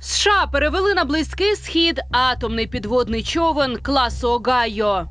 США перевели на близький схід атомний підводний човен класу Огайо.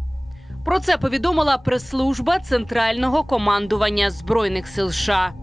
Про це повідомила прес-служба Центрального командування збройних сил США.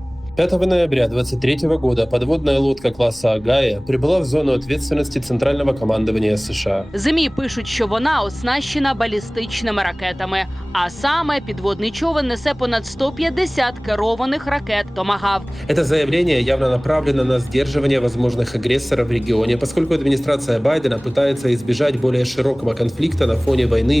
5 ноября 2023 года подводная лодка класса «Агая» прибыла в зону ответственности Центрального командования США. ЗМІ пишуть, що вона оснащена балістичними ракетами. А саме підводний човен несе понад 150 керованих ракет Томагав. Это заявление явно направлено на сдерживание возможных агрессоров в регионе, поскольку администрация Байдена пытается избежать более широкого конфликта на фоне войны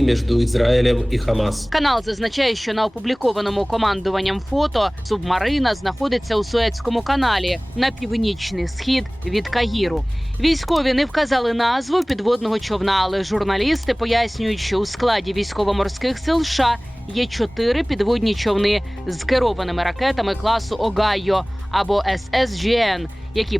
между Израилем и Хамас. Канал зазначає, що на опублікованому командуванням фото субмарина знаходиться у Суецькому каналі на північний схід від Каїру. Військові не вказали назву підводного човна, але журналісти пояснюють, що у складі військово-морських сил США є чотири підводні човни з керованими ракетами класу Огайо або ССГН, які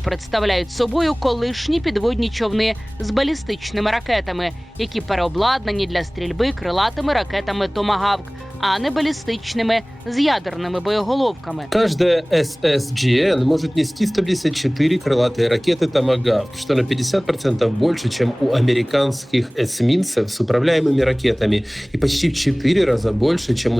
представляють собою колишні підводні човни з балістичними ракетами, які переобладнані для стрільби крилатими ракетами Томагавк, а не балістичними з ядерними боєголовками. Каждая ССГН может нести 154 крылатые ракеты «Томагавк», что на 50% больше, чем у американских эсминцев с управляемыми ракетами и почти в 4 раза больше, чем у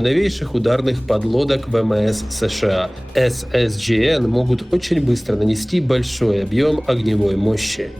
новейших ударных подлодок ВМС США. ССГН могут очень быстро нанести большой объем огневой мощи.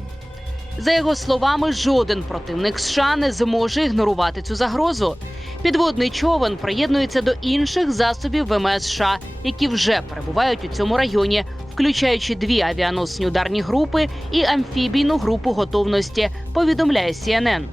За його словами, жоден противник США не зможе ігнорувати цю загрозу. Підводний човен приєднується до інших засобів ВМС США, які вже перебувають у цьому районі, включаючи дві авіаносні ударні групи і амфібійну групу готовності. Повідомляє CNN.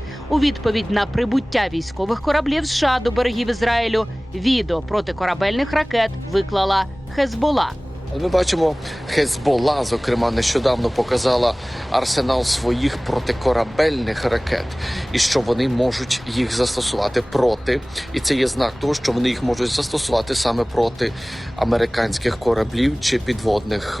У відповідь на прибуття військових кораблів США до берегів Ізраїлю відео протикорабельних ракет виклала Хезбола. Але Ми бачимо, Хезбола, зокрема, нещодавно показала арсенал своїх протикорабельних ракет, і що вони можуть їх застосувати проти. І це є знак того, що вони їх можуть застосувати саме проти американських кораблів чи підводних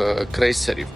е, крейсерів.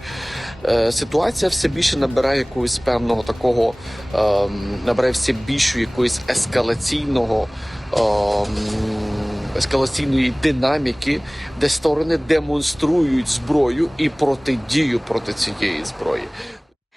Е, Ситуація все більше набирає якогось певного такого, ем, набирає все більшу якоїсь ескалаційного. Ескалаційної динаміки, де сторони демонструють зброю і протидію проти цієї зброї.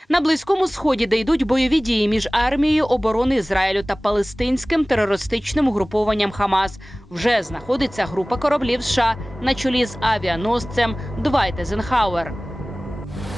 На близькому сході, де йдуть бойові дії між армією оборони Ізраїлю та палестинським терористичним угрупованням Хамас, вже знаходиться група кораблів США на чолі з авіаносцем Двайт Езенхауер.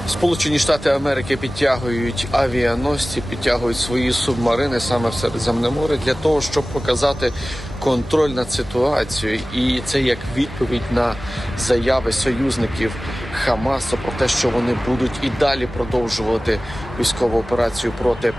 Сполучені Штати Америки підтягують авіаносці, підтягують свої субмарини саме в Середземне море для того, щоб показати контроль над ситуацією, і це як відповідь на заяви союзників Хамасу про те, що вони будуть і далі продовжувати військову операцію проти,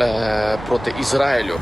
е, проти Ізраїлю.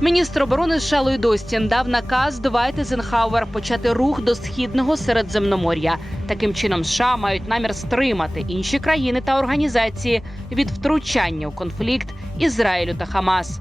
Міністр оборони США Ллойд Остін дав наказ Двайт Езенхауер почати рух до східного Середземномор'я. Таким чином, США мають намір стримати інші країни та організації від втручання у конфлікт Ізраїлю та Хамас.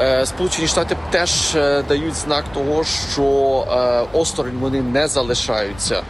Е, Сполучені Штати теж е, дають знак того, що е, осторонь вони не залишаються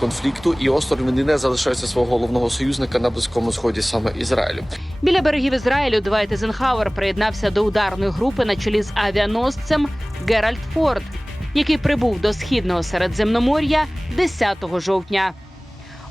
конфлікту, і осторонь вони не залишаються свого головного союзника на близькому сході, саме Ізраїлю. Біля берегів Ізраїлю Двайт Езенхауер приєднався до ударної групи на чолі з авіаносцем Геральт Форд, який прибув до східного Середземномор'я 10 жовтня.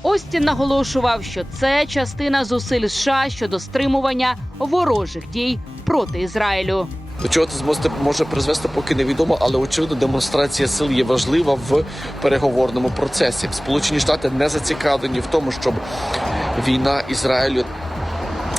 Остін наголошував, що це частина зусиль США щодо стримування ворожих дій проти Ізраїлю. До чого це може призвести, поки невідомо, але очевидно, демонстрація сил є важлива в переговорному процесі. Сполучені Штати не зацікавлені в тому, щоб війна Ізраїлю.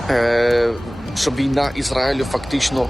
Е, щоб війна Ізраїлю фактично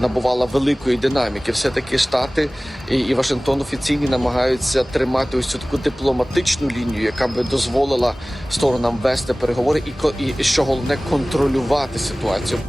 набувала великої динаміки, все таки штати і, Вашингтон офіційні намагаються тримати ось цю таку дипломатичну лінію, яка би дозволила сторонам вести переговори і і що головне контролювати ситуацію.